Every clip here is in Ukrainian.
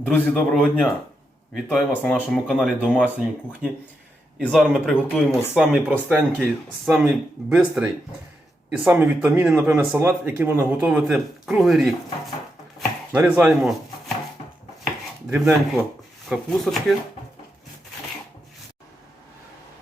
Друзі, доброго дня! Вітаю вас на нашому каналі Домашній кухні. І зараз ми приготуємо самий простенький, самий бистрий і самий вітамінний, напевне, салат, який можна готувати круглий рік. Нарізаємо дрібненько капусточки.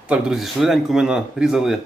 Так, друзі, швиденько ми нарізали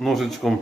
ножичком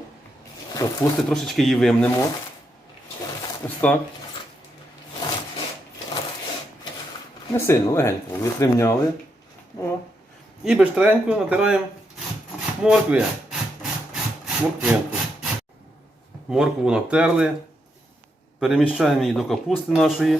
капусти, трошечки її вимнемо. Ось так. Не сильно, легенько. Витримняли. О. І бистренько натираємо моркви. Морквинку. Моркву натерли. Переміщаємо її до капусти нашої.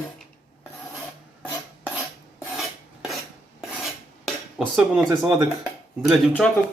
Особливо цей салатик для дівчаток,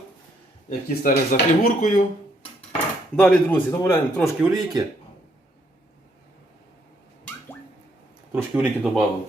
які стали за фігуркою. Далі, друзі, додаємо трошки олійки. Трошки олійки додали.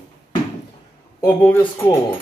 Обов'язково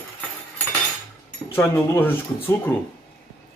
чайну ложечку цукру.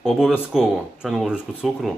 Обов'язково чайну ложечку цукру.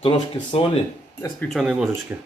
Трошки солі. Десь пів чайної ложечки.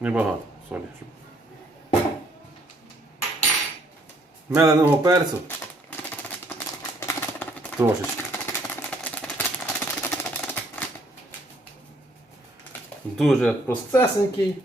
Небагато солі. Меленого перцю. Трошечки. Дуже простесенький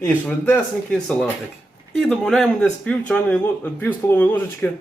і швидесенький салатик. І додаємо десь пів, чайної, пів столової ложечки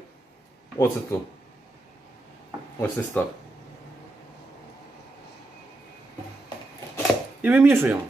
оцету. Ось ось так. І вимішуємо.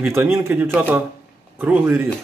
Вітамінки, дівчата, круглий рік.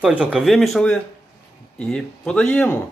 Так, дівчатка, вимішали і подаємо.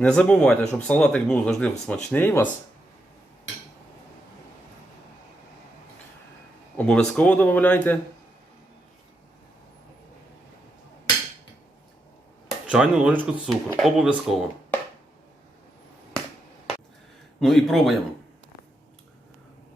Не забувайте, щоб салатик був завжди смачний у вас. Обов'язково додавайте. Чайну ложечку цукру. Обов'язково. Ну і пробуємо.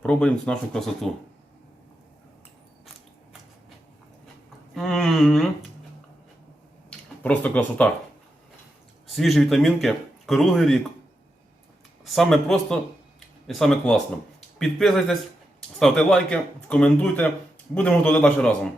Пробуємо цю нашу красоту. Просто красота. Свіжі вітамінки, круглий рік. Саме просто і саме класно. Підписуйтесь, ставте лайки, коментуйте. Будемо готувати далі разом.